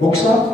목사?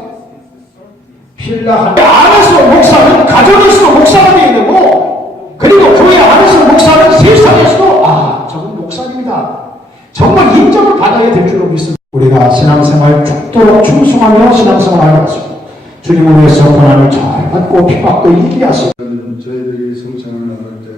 필라 한 안에서 목사는 가정에서 목사가 되고 그리고 교회 안에서 목사는 세상에서도 아 저건 목사입니다. 정말 인정을 받아야 될 줄로 믿습니다. 우리가 신앙생활 죽도록 충성하며 신앙생활 하겠습니다. 주님을 위해서 고난을 잘 받고 피받고 이기게 하시고 저희들이 성찬을 나눌 때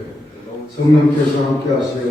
성령께서 함께 하시어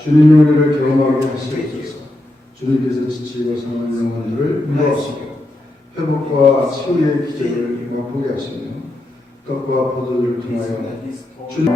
주님의 은혜를 경험하게 하시옵소서 주님께서 지치고 상한 영혼들을 위로하시고 회복과 치유의 기적을 맛보게 하시며 떡과 포도를 통하여 주님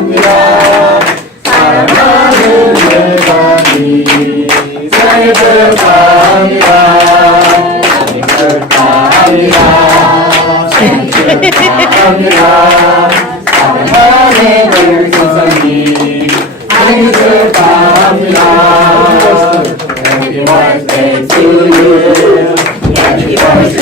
Happy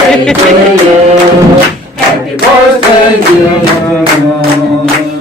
birthday to you. Happy birthday to you.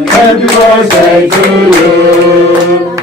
Happy birthday to you.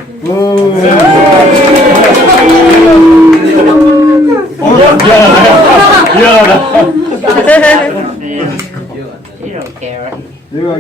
You don't care. 내가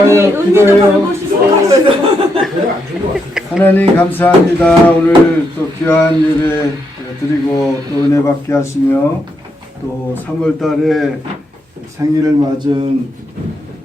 이제 기도해요. 하나님 감사합니다. 오늘 또 귀한 예배 드리고 또 은혜 받게 하시며 또 3월 달에 생일을 맞은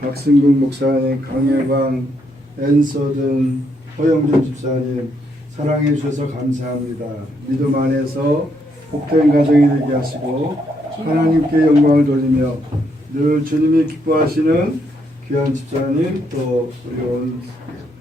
박승국 목사님, 강혜광, 앤서든, 허영준 집사님 사랑해 주셔서 감사합니다. 믿음 안에서 복된 가정이 되게 하시고 하나님께 영광을 돌리며 늘 주님이 기뻐하시는 귀한 집사님 또 우리 온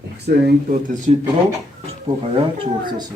학생 또 될 수 있도록 축복하여 주옵소서.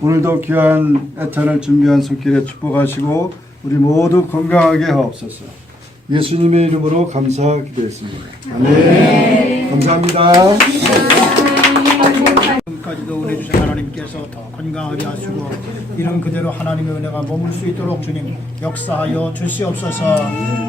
오늘도 귀한 애찬을 준비한 손길에 축복하시고 우리 모두 건강하게 하옵소서. 예수님의 이름으로 감사 기도했습니다. 아멘. 감사합니다. 하나님께서 더 건강하게 하시고 이런 그대로 하나님의 은혜가 머물 수 있도록 주님 역사하여 주시옵소서.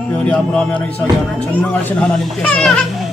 별이 아브라함의 이삭이 하는 전능하신 하나님께서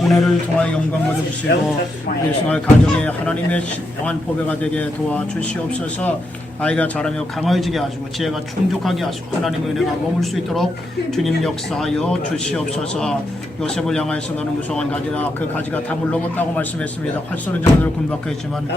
은혜를 통하여 영광 받으시고 우리 생활 가정에 하나님의 영한 보배가 되게 도와 주시옵소서 아이가 자라며 강해지게 하시고 지혜가 충족하게 하시고 하나님의 은혜가 머물 수 있도록 주님 역사하여 주시옵소서. 요셉을 향하여서 너는 무성한 가지라. 그 가지가 다 물러붙다고 말씀했습니다. 활쏘는 자들을 군박했지만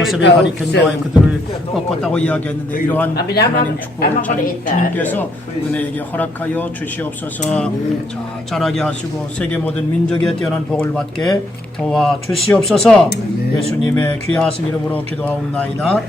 요셉의 칼이 견고하여 그들을 꺾었다고 이야기했는데 이러한 하나님 축복을 전- 주님께서 은혜에게 허락하여 주시옵소서. 자, 자라게 하시고 세계 모든 민족의 뛰어난 복을 받게 도와 주시옵소서 예수님의 귀하신 이름으로 기도하옵나이다.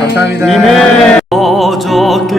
감사합니다. 어저께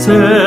이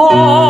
Oh.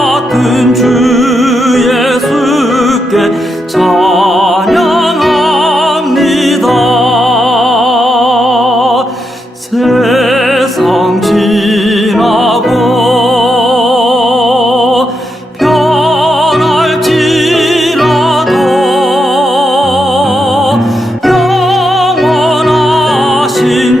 心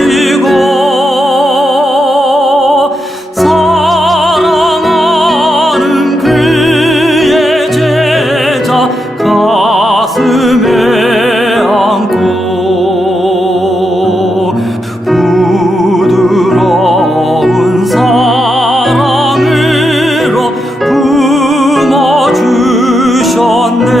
주셨네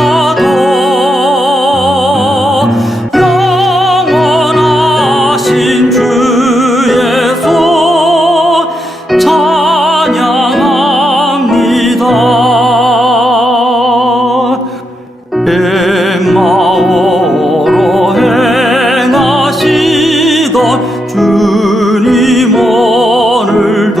믿던 주님 오늘도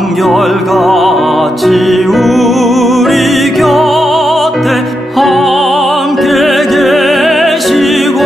한결같이 우리 곁에 함께 계시고